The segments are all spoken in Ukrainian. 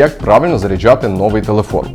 Як правильно заряджати новий телефон?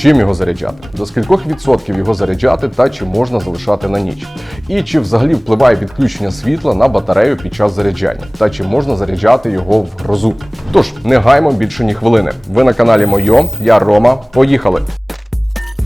Чим його заряджати? До скількох відсотків його заряджати та чи можна залишати на ніч? І чи взагалі впливає відключення світла на батарею під час заряджання? Та чи можна заряджати його в грозу? Тож не гаймо більше ні хвилини. Ви на каналі Мойо, я Рома. Поїхали!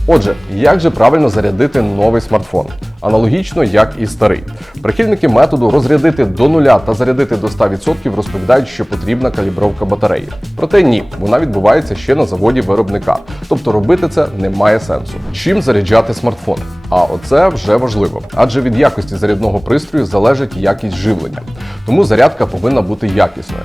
Отже, як же правильно зарядити новий смартфон? Аналогічно, як і старий. Прихильники методу розрядити до нуля та зарядити до 100% розповідають, що потрібна калібровка батареї. Проте ні, вона відбувається ще на заводі виробника. Тобто робити це не має сенсу. Чим заряджати смартфон? А оце вже важливо, адже від якості зарядного пристрою залежить якість живлення. Тому зарядка повинна бути якісною.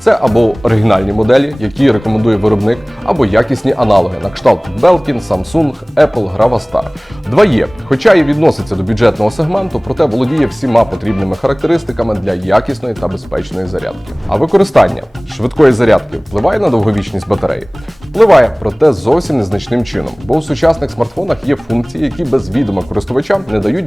Це або оригінальні моделі, які рекомендує виробник, або якісні аналоги на кшталт Belkin, Samsung, Apple, Gravastar. 2E, хоча і відноситься до бюджетного сегменту, проте володіє всіма потрібними характеристиками для якісної та безпечної зарядки. А використання швидкої зарядки впливає на довговічність батареї? Впливає, проте зовсім незначним чином, бо у сучасних смартфонах є функції, які без відома користувачам не дають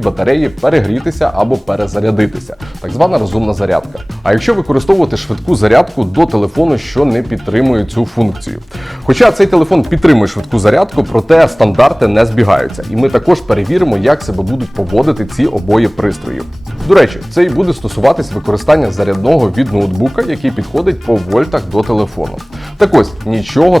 батареї перегрітися або перезарядитися, так звана розумна зарядка. А якщо використовувати швидку зарядку до телефону, що не підтримує цю функцію. Хоча цей телефон підтримує швидку зарядку, проте стандарти не збігаються, і ми також перевіримо, як себе будуть поводити ці обоє пристрої. До речі, це і буде стосуватись використання зарядного від ноутбука, який підходить по вольтах до телефону. Так ось нічого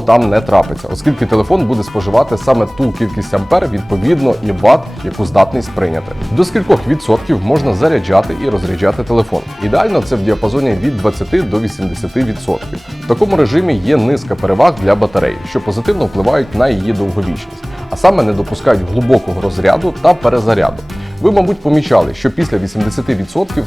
там не трапиться, оскільки телефон буде споживати саме ту кількість ампер відповідно і ват, яку здатний сприйняти. До скількох відсотків можна заряджати і розряджати телефон. Ідеально це в діапазоні від 20 до 80 відсотків. В такому режимі є низка переваг для батареї, що позитивно впливають на її довговічність, а саме не допускають глибокого розряду та перезаряду. Ви, мабуть, помічали, що після 80%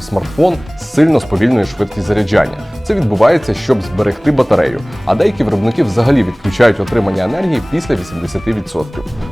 смартфон сильно сповільнює швидкість заряджання. Це відбувається, щоб зберегти батарею, а деякі виробники взагалі відключають отримання енергії після 80%.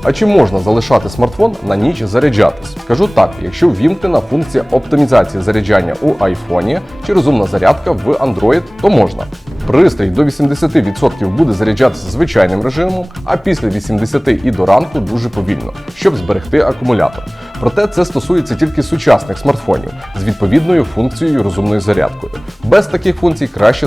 А чи можна залишати смартфон на ніч заряджатись? Скажу так, якщо ввімкнена функція оптимізації заряджання у айфоні чи розумна зарядка в Android, то можна. Пристрій до 80% буде заряджатися звичайним режимом, а після 80 і до ранку дуже повільно, щоб зберегти акумулятор. Проте це стосується тільки сучасних смартфонів з відповідною функцією розумною зарядкою. Без таких функцій краще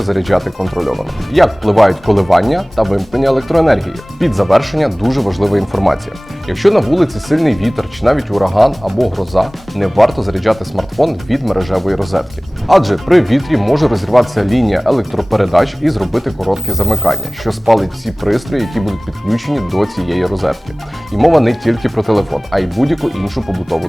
заряджати контрольовано. Як впливають коливання та вимкнення електроенергії? Під завершення дуже важлива інформація. Якщо на вулиці сильний вітер чи навіть ураган або гроза, не варто заряджати смартфон від мережевої розетки. Адже при вітрі може розірватися лінія електропередач і зробити коротке замикання, що спалить всі пристрої, які будуть підключені до цієї розетки. І мова не тільки про телефон, а й будь-яку іншу побутову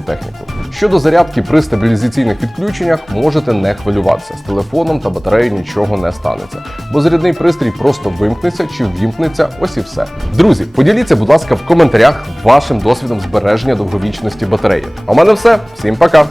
техніку. Щодо зарядки при стабілізаційних відключеннях, можете не хвилюватися. З телефоном та батареєю нічого не станеться, бо зарядний пристрій просто вимкнеться чи ввімкнеться, ось і все. Друзі, поділіться, будь ласка, в коментарях вашим досвідом збереження довговічності батареї. А у мене все. Всім пока!